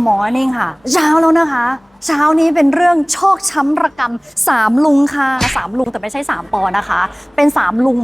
หมอนิ่งค่ะ เช้าแล้วนะคะ เช้านี้เป็นเรื่องโชคช้ำระกำสามลุงค่ะสามลุงแต่ไม่ใช่สามปอนะคะ เป็นสามลุง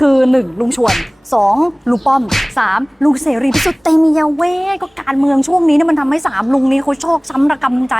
คือ1ลุงชวน 2 ลุงป้อม 3 ลุงเสรีพิสุทธิ์เตมียเวทก็การเมืองช่วงนี้เนี่ยมันทำให้ 3 ลุงนี้เขาชอกช้ำระกำใจ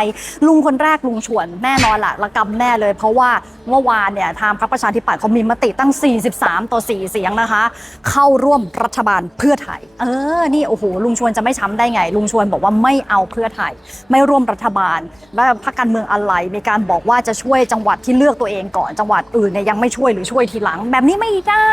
ลุงคนแรกลุงชวนแน่นอนละระกำแน่เลย เพราะว่าเมื่อวานเนี่ยทางพรรคประชาธิปัตย์เขามีมติตั้ง 43 ต่อ 4 เสียงนะคะ เข้าร่วมรัฐบาลเพื่อไทย เออนี่โอ้โหลุงชวนจะไม่ช้ำได้ไง ลุงชวนบอกว่าไม่เอาเพื่อไทย ไม่ร่วมรัฐบาลแล้วพรรคการเมืองอะไรมีการบอกว่าจะช่วยจังหวัดที่เลือกตัวเองก่อนจังหวัดอื่นเนี่ยยังไม่ช่วยหรือช่วยทีหลัง แบบนี้ไม่ได้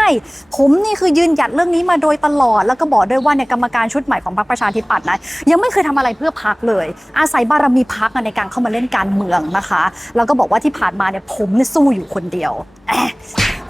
ผมนี่คือยืนหัดเรื่องนี้มาโดยตลอด แล้วก็บอกด้วยว่าเนี่ยกรรมการชุดใหม่ของพรรคประชาธิปัตย์นะยังไม่เคยทำอะไรเพื่อพักเลย อาศัยบารมีพักในการเข้ามาเล่นการเมืองนะคะ แล้วก็บอกว่าที่ผ่านมาเนี่ยผมเนี่ยสู้อยู่คนเดียว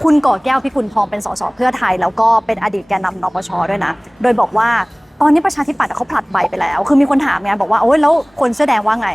คุณก่อแก้วพิคุณทองเป็นสสเพื่อไทย แล้วก็เป็นอดีตแกนนำนปชด้วยนะ โดยบอกว่า ตอนนี้ประชาธิปัตย์เขาผลัดใบไปแล้ว คือมีคนถามไงบอกว่าโอ้ยแล้วคนเสื้อแดงว่าไง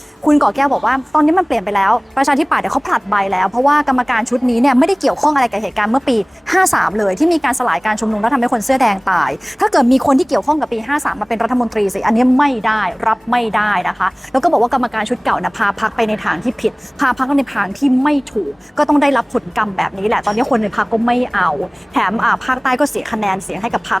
คุณก่อแก้วบอกว่า ตอนนี้มันเปลี่ยนไปแล้ว ประชาธิปัตย์เขาผลัดใบแล้ว เพราะว่ากรรมการชุดนี้เนี่ยไม่ได้เกี่ยวข้องอะไรกับเหตุการณ์เมื่อปี 53 เลยที่มีการสลายการชุมนุมแล้วทำให้คนเสื้อแดงตาย ถ้าเกิดมีคนที่เกี่ยวข้องกับปี 53 มาเป็นรัฐมนตรีสิ อันนี้ไม่ได้รับไม่ได้นะคะ แล้วก็บอกว่ากรรมการชุดเก่านะพาพักไปในทางที่ผิด พาพักในทางที่ไม่ถูก ก็ต้องได้รับผลกรรมแบบนี้แหละ ตอนนี้คนในพักก็ไม่เอา แถมภาคใต้ก็เสียคะแนนเสียงให้กับพัก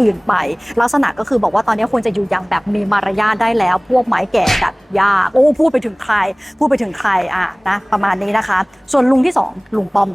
อื่นไป ลักษณะก็คือบอกว่าตอนนี้ควรจะอยู่อย่างแบบมีมารยาทได้แล้ว พวกไม้แก่ดัด ยากโอ้พูดไปถึงใคร พูดไปถึงใครอะนะประมาณนี้นะคะ ส่วนลุงที่สองลุงป้อม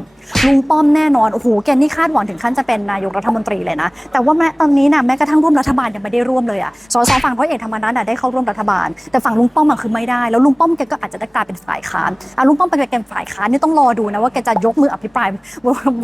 ลุงป้อมแน่นอนโอ้โหแกนี่คาดหวังถึงขั้นจะเป็นนายกรัฐมนตรีเลยนะ แต่ว่าแม้ตอนนี้นะแม้กระทั่งร่วมรัฐบาลยังไม่ได้ร่วมเลยอะสสฝั่งพลเอกธรรมนัฐน่ะได้เข้าร่วมรัฐบาล แต่ฝั่งลุงป้อมอะคือไม่ได้ แล้วลุงป้อมแกก็อาจจะได้กลายเป็นฝ่ายค้านอะลุงป้อมไปเป็นฝ่ายค้านนี่ต้องรอดูนะว่าแกจะยกมืออภิปราย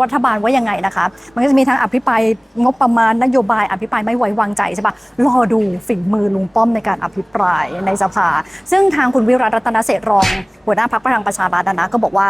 รัฐบาลว่ายังไงนะคะ มันก็จะมีทั้งอภิปรายงบประมาณนโยบายอภิปรายไม่ไว้วางใจใช่ปะรอดูฝีมือลุงป้อมในการอภิปรายในสภาซึ่งทางคุณวิรัตรัตนเศรษฐ์รองหัวหน้าพรรคพลังประชารัฐอะนะก็บอกว่า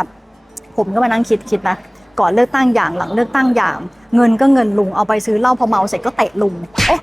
ผมก็มานั่งคิดคิดนะก่อนเลือกตั้งอย่างหลังเลือกตั้งอย่าง เงินก็เงินลุงเอาไปซื้อเหล้าพอเมาเสร็จก็เตะลุงโอ้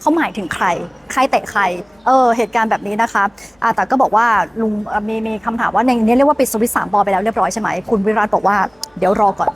เขาหมายถึงใคร ใครเตะใคร เออ เหตุการณ์แบบนี้นะคะอาแต่ก็บอกว่าลุงมีมีคำถามว่าในนี้เรียกว่าปิดสวิตช์สามปอไปแล้วเรียบร้อยใช่ไหม คุณวิรัตบอกว่าเดี๋ยวรอก่อน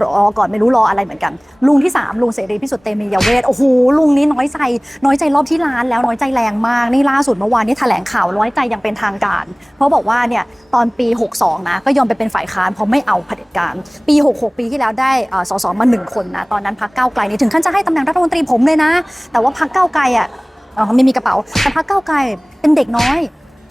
รอก่อนไม่รู้รออะไรเหมือนกัน ลุงที่ 3 ลุงเสรีพิสุทธิ์เตมียเวทโอ้โหลุงนี้น้อยใจ น้อยใจรอบที่ร้านแล้วน้อยใจแรงมาก นี่ล่าสุดเมื่อวานนี้แถลงข่าวน้อยใจอยังเป็นทางการ เพราะบอกว่าเนี่ยตอนปี 62 นะ ก็ยอมไปเป็นฝ่ายค้านเพราะไม่เอาเผด็จการ ปี 66 ปีที่แล้วได้เอ่อสสมาหนึ่งคนนะตอนนั้นพักเก้าไกลนี่ถึงขั้นจะให้ตำแหน่งรัฐมนตรีผมเลยนะ แต่ว่าพักเก้าไกลอะเอ่อไม่มีกระเป๋าแต่พักเก้าไกลเป็นเด็กน้อย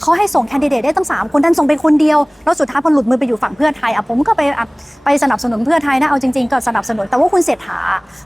เขาให้ส่งแคนดิเดตได้ตั้ง 3 คนท่านส่งเป็นคนเดียว แล้วสุดท้ายพอหลุดมือไปอยู่ฝั่งเพื่อไทยอะผมก็ไปไปสนับสนุนเพื่อไทยนะ เอาจริงๆก็สนับสนุน แต่ว่าคุณเศรษฐา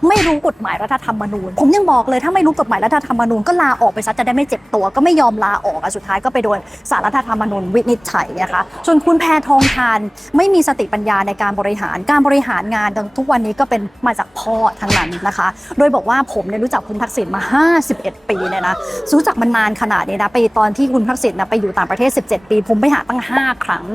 ไม่รู้กฎหมายรัฐธรรมนูญ ผมยังบอกเลยถ้าไม่รู้กฎหมายรัฐธรรมนูญก็ลาออกไปซะจะได้ไม่เจ็บตัว ก็ไม่ยอมลาออกอะสุดท้ายก็ไปโดนสารรัฐธรรมนูญวินิจฉัยนะคะส่วนคุณแพทองทานไม่มีสติปัญญาในการบริหารการบริหารงานทุกวันนี้ก็เป็นมาจากพ่อทั้งนั้นนะคะ โดยบอกว่าผมเนี่ยรู้จักคุณทักษิณมา 51 ปีเนี่ยนะรู้จักมันนานขนาดนี้นะไปตอนที่คุณทักษิณนะไปอยู่ต่างประเทศ 17 ปี ผมไปหาตั้ง 5 ครั้ง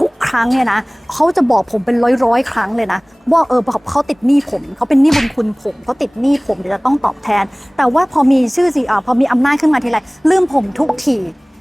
ทุกครั้งเนี่ยนะเขาจะบอกผมเป็นร้อยร้อยๆครั้งเลยนะว่าเออเขาติดหนี้ผมเขาเป็นหนี้บุญคุณผมเขาติดหนี้ผมเดี๋ยวจะต้องตอบแทน แต่ว่าพอมีชื่อสิอ่าพอมีอำนาจขึ้นมาทีไรลืมผมทุกที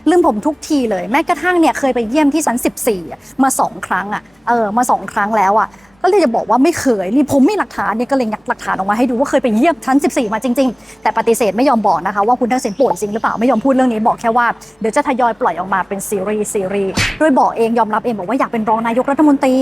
ลืมผมทุกทีเลยแม้กระทั่งเนี่ยเคยไปเยี่ยมที่ชั้น 14 มาสองครั้งอะเออมาสองครั้งแล้วอะ ก็เลยจะบอกว่าไม่เคยนี่ผมมีหลักฐานเนี่ยก็เลยงัดหลักฐานออกมาให้ดูว่าเคยไปเยี่ยมชั้น 14 มาจริง ๆ แต่ปฏิเสธไม่ยอมบอกนะคะว่าคุณทักษิณป่วยจริงหรือเปล่าไม่ยอมพูดเรื่องนี้บอกแค่ว่าเดี๋ยวจะทยอยปล่อยออกมาเป็นซีรีส์ซีรีส์โดยบอกเองยอมรับเองบอกว่าอยากเป็นรองนายกรัฐมนตรี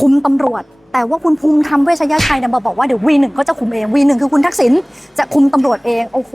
คุมตำรวจแต่ว่าคุณภูมิธรรมเวชยชัยเนี่ยมาบอกว่าเดี๋ยววีหนึ่งเขาจะคุมเองวีหนึ่งคือคุณทักษิณจะคุมตำรวจเอง โอ้โห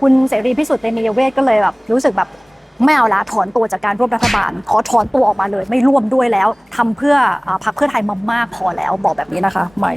คุณเสรีพิสุทธิ์เตมียเวทก็เลยแบบรู้สึกแบบ ไม่เอาละถอนตัวจากการร่วมรัฐบาล ขอถอนตัวออกมาเลย ไม่ร่วมด้วยแล้วทำเพื่อพรรคเพื่อไทยมามากพอแล้วบอกแบบนี้นะคะไหม่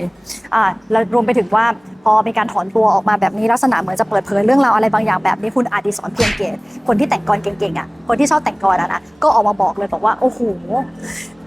แล้วรวมไปถึงว่าพอมีการถอนตัวออกมาแบบนี้ลักษณะเหมือนจะเปิดเผยเรื่องราวอะไรบางอย่างแบบนี้คุณอาดิศรเพียงเกตคนที่แต่งกรเก่งๆอะคนที่ชอบแต่งกรอะนะก็ออกมาบอกเลยบอกว่าโอ้โห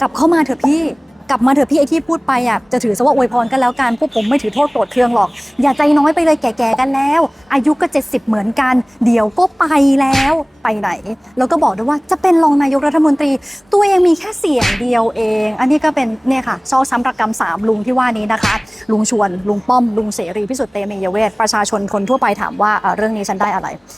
กลับเข้ามาเถอะพี่ กลับมาเถอะพี่ไอที่พูดไปอะจะถือซะว่าอวยพรกันแล้วกันพวกผมไม่ถือโทษโกรธเคืองหรอก อย่าใจน้อยไปเลยแก่ๆกันแล้ว อายุก็ 70 เหมือนกัน เดี๋ยวก็ไปแล้วไปไหน แล้วก็บอกด้วยว่าจะเป็นรองนายกรัฐมนตรี ตัวเองมีแค่เสียงเดียวเอง อันนี้ก็เป็นเนี่ยค่ะซอกช้ำระกำสามลุงที่ว่านี้นะคะ ลุงชวนลุงป้อมลุงเสรีพิสุทธิ์เตมียเวทประชาชนคนทั่วไปถามว่าเอ่อเรื่องนี้ฉันได้อะไร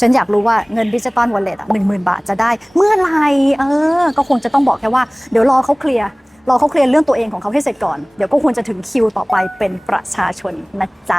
ฉันอยากรู้ว่าเงินดิจิตอลวอลเล็ตอะหนึ่งหมื่นบาทจะได้ เมื่อไหร่เออ ก็คงจะต้องบอกแค่ว่าเดี๋ยวรอเขาเคลียร์ รอเขาเคลียร์เรื่องตัวเองของเขาให้เสร็จก่อน เดี๋ยวก็ควรจะถึงคิวต่อไปเป็นประชาชนนะจ๊ะ